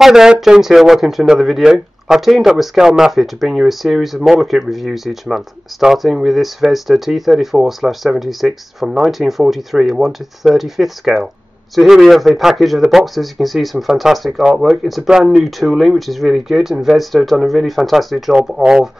Hi there, James here, welcome to another video. I've teamed up with Scale Mafia to bring you a series of model kit reviews each month, starting with this Zvezda T34-76 from 1943 and 1 to 35th scale. So here we have the package of the boxes, you can see some fantastic artwork. It's a brand new tooling which is really good and Zvezda have done a really fantastic job of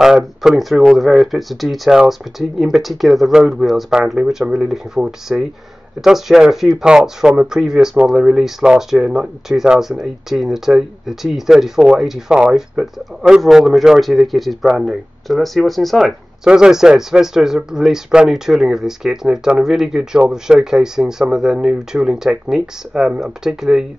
uh, pulling through all the various bits of details, in particular the road wheels apparently, which I'm really looking forward to see. It does share a few parts from a previous model they released last year, 2018, the, T, the T3485, but overall the majority of the kit is brand new. So let's see what's inside. So as I said, Zvezda has released a brand new tooling of this kit and they've done a really good job of showcasing some of their new tooling techniques, um, and particularly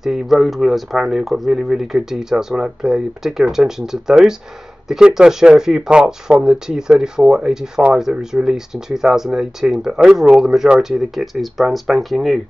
the road wheels apparently have got really really good details, so I want to pay particular attention to those. The kit does share a few parts from the T3485 that was released in 2018, but overall the majority of the kit is brand spanking new.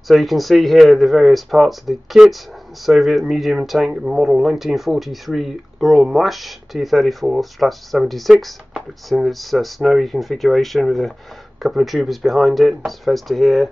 So you can see here the various parts of the kit. Soviet medium tank model 1943 Uralmash T34-76. It's in its uh, snowy configuration with a couple of troopers behind it. It's Zvezda here.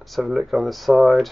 Let's have a look on the side.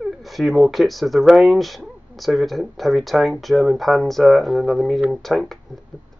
A few more kits of the range. Soviet heavy tank, German Panzer, and another medium tank.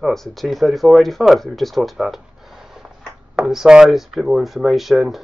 Oh, it's a T-34-85 that we just talked about. On the side, a bit more information.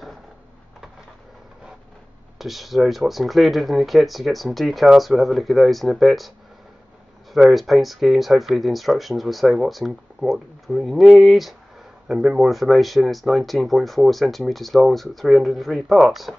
Just shows what's included in the kits. You get some decals. We'll have a look at those in a bit. Various paint schemes. Hopefully, the instructions will say what's in what you need. And a bit more information. It's 19.4 centimeters long. Got 303 parts.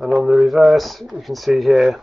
And on the reverse, you can see here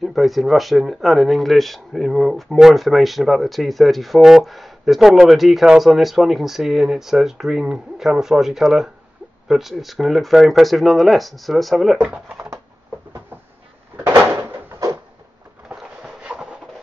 both in Russian and in English. More information about the T34. There's not a lot of decals on this one. You can see in its uh, green camouflagey colour, but it's going to look very impressive nonetheless. So let's have a look.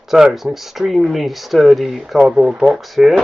So it's an extremely sturdy cardboard box here.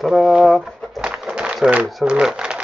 Ta-da! So let's have a look.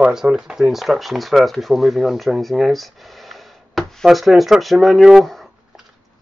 Alright, so I'll look at the instructions first before moving on to anything else. Nice clear instruction manual,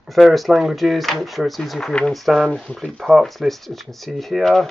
various languages, make sure it's easy for you to understand, complete parts list as you can see here.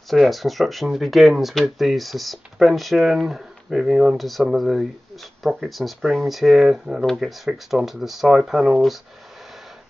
So yes, construction begins with the suspension, moving on to some of the sprockets and springs here, that all gets fixed onto the side panels.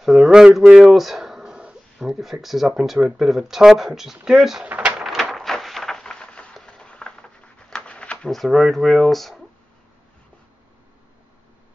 For the road wheels, it fixes up into a bit of a tub, which is good. There's the road wheels.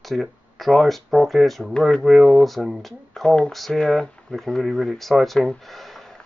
You get drive sprockets and road wheels and cogs here, looking really, really exciting.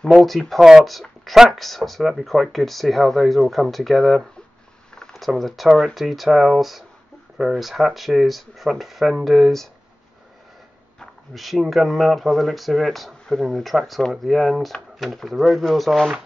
Multi-part tracks, so that'd be quite good to see how those all come together. Some of the turret details, various hatches, front fenders, machine gun mount by the looks of it, putting the tracks on at the end, to put the road wheels on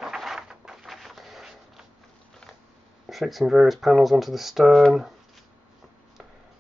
fixing various panels onto the stern,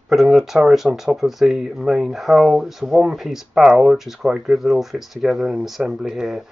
putting the turret on top of the main hull. It's a one-piece bow, which is quite good, that all fits together in an assembly here,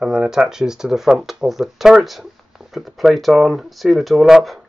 and then attaches to the front of the turret. Put the plate on, seal it all up,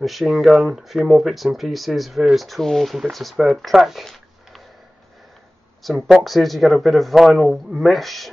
machine gun, a few more bits and pieces, various tools and bits of spare track. Some boxes, you get a bit of vinyl mesh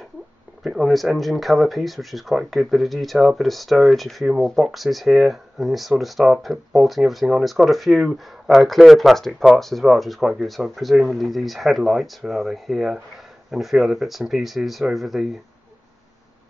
on this engine cover piece, which is quite a good bit of detail, a bit of stowage, a few more boxes here, and this sort of start bolting everything on. It's got a few uh, clear plastic parts as well, which is quite good. So presumably these headlights, are they here, and a few other bits and pieces over the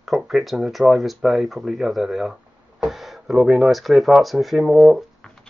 cockpit and the driver's bay, probably, oh there they are. There'll all be nice clear parts and a few more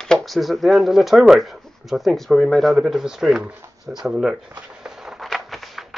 boxes at the end and a tow rope, which I think is probably made out of a bit of a string. So let's have a look.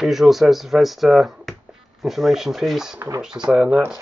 Usual says Zvezda information piece, not much to say on that.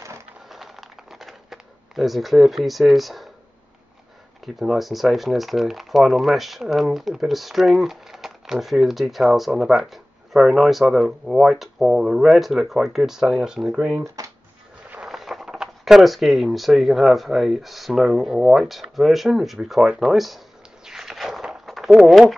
There's the clear pieces, keep them nice and safe, and there's the vinyl mesh and a bit of string and a few of the decals on the back. Very nice, either white or the red, they look quite good standing out in the green. Colour scheme, so you can have a snow white version, which would be quite nice, or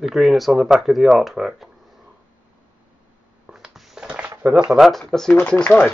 the green that's on the back of the artwork. So enough of that, let's see what's inside.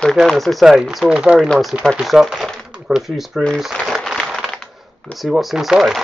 So again, as I say, it's all very nicely packaged up. I've got a few sprues. Let's see what's inside.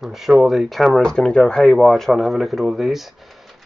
I'm sure the camera is going to go haywire trying to have a look at all these.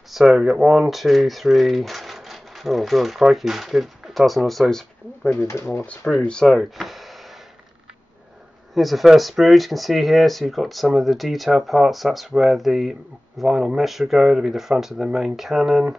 So we've got one, two, three, oh god, crikey, good dozen or so, maybe a bit more sprues. So here's the first sprue you can see here. So you've got some of the detail parts. That's where the vinyl mesh will go. It'll be the front of the main cannon.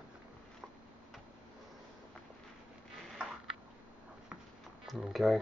There we go.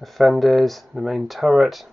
The fenders, the main turret,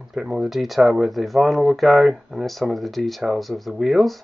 a bit more of the detail where the vinyl will go, and there's some of the details of the wheels.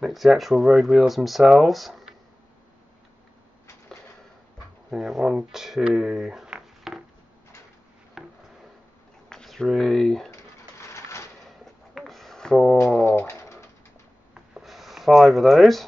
Next, the actual road wheels themselves. Yeah, one, two, three, four, five of those.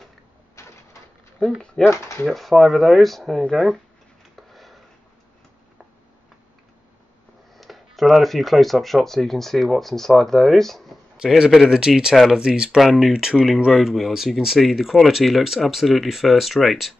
I think, yep, you get five of those. There you go. So I'll add a few close-up shots so you can see what's inside those. So here's a bit of the detail of these brand new tooling road wheels. You can see the quality looks absolutely first rate.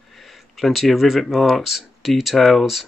Plenty of rivet marks, details,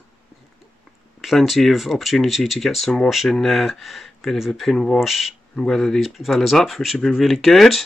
plenty of opportunity to get some wash in there, bit of a pin wash and weather these fellas up, which should be really good.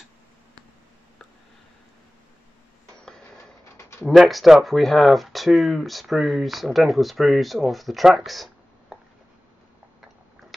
Next up we have two sprues, identical sprues of the tracks.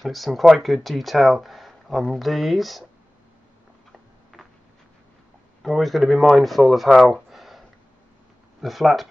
There's some quite good detail on these. Always going to be mindful of how the flat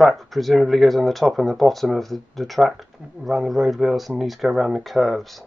track presumably goes on the top and the bottom of the, the track around the road wheels and these go around the curves.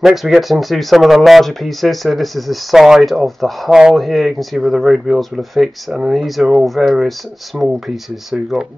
Next we get into some of the larger pieces, so this is the side of the hull here, you can see where the road wheels will affix, and these are all various small pieces, so you've got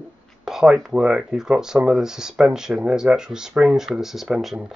pipe work, you've got some of the suspension, there's the actual springs for the suspension,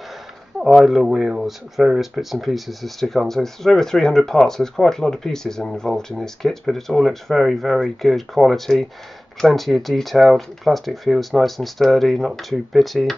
idler wheels, various bits and pieces to stick on, so it's over 300 parts, so there's quite a lot of pieces involved in this kit, but it all looks very very good quality, plenty of detailed, plastic feels nice and sturdy, not too bitty.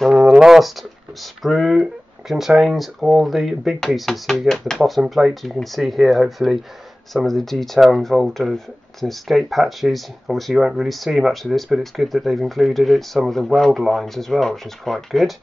And then the last sprue contains all the big pieces. So you get the bottom plate, you can see here hopefully some of the detail involved of escape hatches. Obviously you won't really see much of this, but it's good that they've included it. Some of the weld lines as well, which is quite good.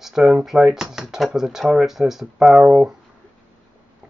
Stern plate, there's the top of the turret, there's the barrel,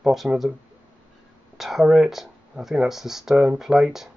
bottom of the turret, I think that's the stern plate.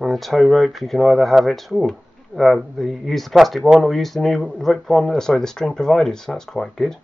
On the tow rope you can either have it, ooh, uh, the, use the plastic one or use the new rope one, uh, sorry, the string provided, so that's quite good.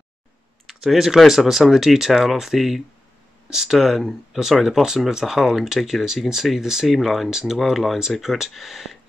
So here's a close-up of some of the detail of the stern, oh, sorry, the bottom of the hull in particular. So you can see the seam lines and the weld lines they put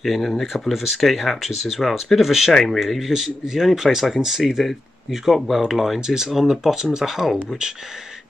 in and a couple of escape hatches as well. It's a bit of a shame really because the only place I can see that you've got weld lines is on the bottom of the hull, which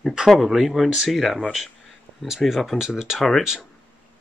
you probably won't see that much. Let's move up onto the turret.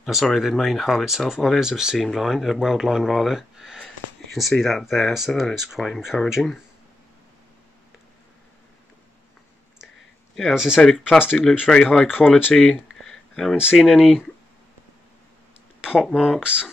Oh, sorry, the main hull itself. Oh, there's a seam line, a weld line rather You can see that there, so that is quite encouraging. Yeah, as I say, the plastic looks very high quality. I haven't seen any pot marks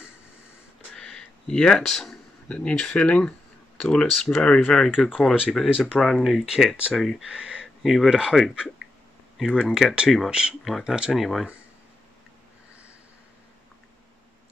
yet that need filling. It all looks very, very good quality, but it is a brand new kit, so you would hope you wouldn't get too much like that anyway.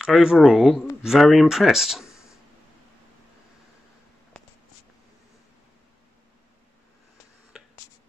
Overall, very impressed.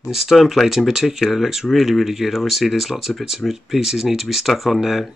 The stern plate in particular looks really really good. Obviously there's lots of bits and pieces need to be stuck on there.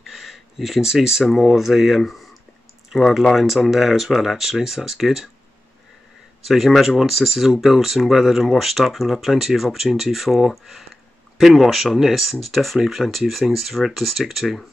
You can see some more of the um, weld lines on there as well actually, so that's good. So you can imagine once this is all built and weathered and washed up, we'll have plenty of opportunity for pin wash on this. There's definitely plenty of things for it to stick to.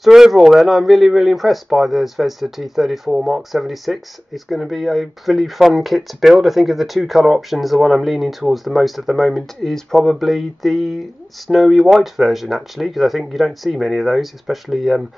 So overall then, I'm really, really impressed by the Zvezda T34 Mark 76. It's going to be a really fun kit to build. I think of the two colour options, the one I'm leaning towards the most at the moment is probably the snowy white version actually, because I think you don't see many of those, especially um,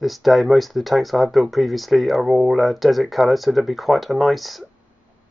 this day. Most of the tanks I have built previously are all uh, desert colour, so there'll be quite a nice,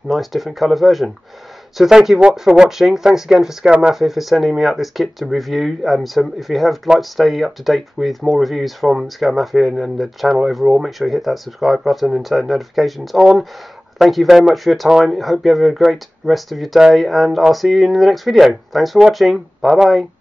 nice different colour version. So thank you for watching. Thanks again for Scale Mafia for sending me out this kit to review. Um, so if you have like to stay up to date with more reviews from Scale Mafia and, and the channel overall, make sure you hit that subscribe button and turn notifications on. Thank you very much for your time. Hope you have a great rest of your day and I'll see you in the next video. Thanks for watching. Bye bye.